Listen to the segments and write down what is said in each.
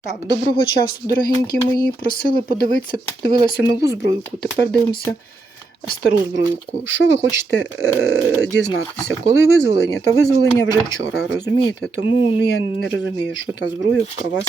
Так, доброго часу, дорогенькі мої. Просили подивитися, дивилася нову збройку, тепер дивимося стару збройку. Що ви хочете е, дізнатися? Коли визволення? Та визволення вже вчора, розумієте? Тому ну, я не розумію, що та зброївка вас.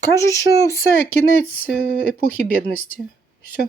Кажуть, що все, кінець е, епохи бідності. Все.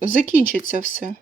Закінчиться все.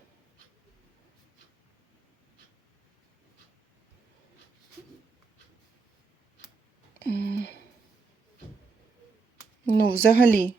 Ну, взагалі.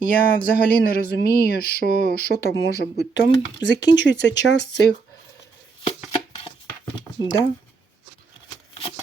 Я взагалі не розумію, що, що там може бути. Там закінчується час цих. Да?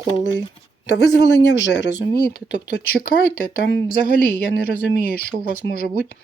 Коли. Та визволення вже, розумієте? Тобто чекайте, там взагалі я не розумію, що у вас може бути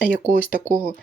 якогось такого.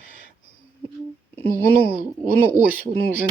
Ну, воно, воно ось, воно вже.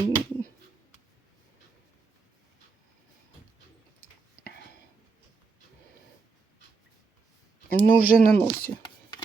Ну, вже на носі.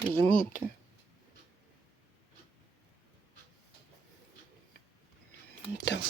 Розумієте? Так.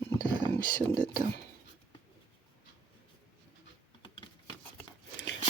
Дивимося, де там.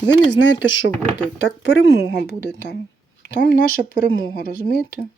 Ви не знаєте, що буде. Так, перемога буде там. Там наша перемога, розумієте?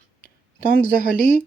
Там взагалі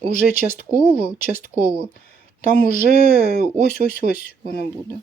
уже частково, частково, там уже ось-ось-ось воно буде.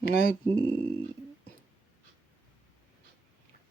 Навіть,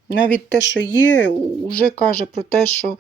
навіть те, що є, уже каже про те, що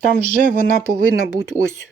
там вже вона повинна бути ось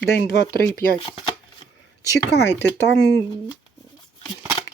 день, два, три, п'ять. Чекайте, там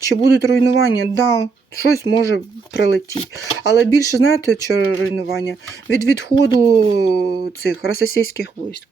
чи будуть руйнування? Да, щось може прилетіти. Але більше, знаєте, що руйнування? Від відходу цих російських військ.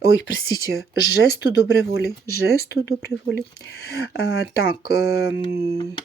Ой, простите, жесту доброї волі. Жесту доброї волі. А, так. Ем...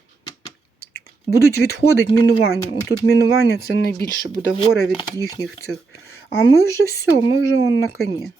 Будуть відходити мінування. Отут мінування це найбільше буде горе від їхніх цих. А ми вже все, ми вже он на коні.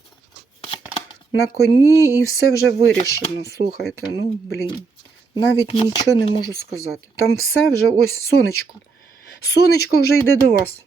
На коні і все вже вирішено. Слухайте, ну блін. Навіть нічого не можу сказати. Там все вже ось сонечко. Сонечко вже йде до вас.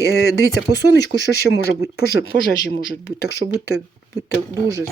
Е, Дивіться, по сонечку, що ще може бути? Пожежі можуть бути. Так що будьте, будьте дуже.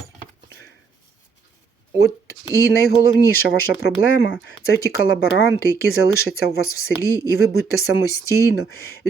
От і найголовніша ваша проблема це ті колаборанти, які залишаться у вас в селі, і ви будете самостійно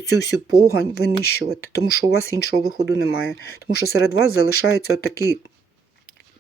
цю всю погань винищувати, тому що у вас іншого виходу немає. Тому що серед вас залишаються такі,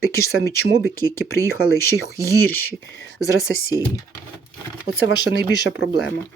такі ж самі чмобіки, які приїхали ще гірші з Рососії. Оце ваша найбільша проблема.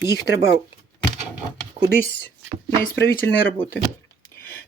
Їх треба кудись на ісправительні роботи.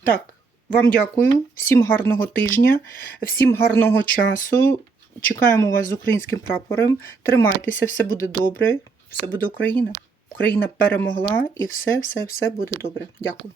Так, вам дякую, всім гарного тижня, всім гарного часу. Чекаємо вас з українським прапором. Тримайтеся, все буде добре, все буде Україна. Україна перемогла і все, все, все буде добре. Дякую.